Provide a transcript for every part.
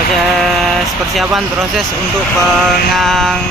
proses persiapan proses untuk pengangkatan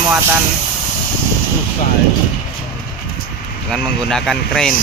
muatan. Dengan menggunakan crane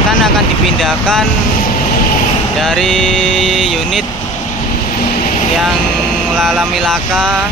muatan akan dipindahkan dari unit yang mengalami laka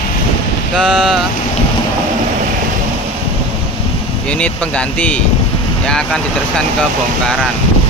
ke unit pengganti yang akan diteruskan ke bongkaran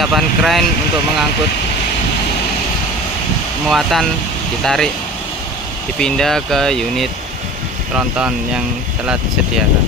persiapan crane untuk mengangkut muatan ditarik dipindah ke unit tronton yang telah disediakan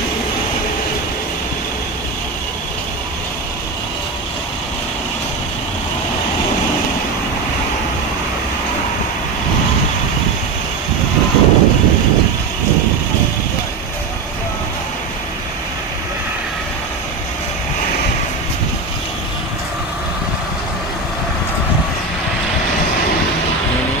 ini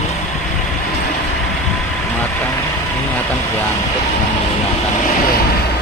muatan ini akan diangkut dengan menggunakan crane dan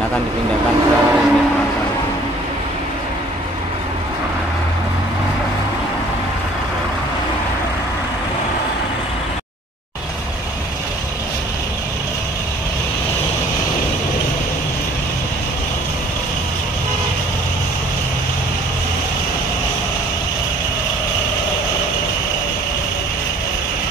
akan dipindahkan ke unit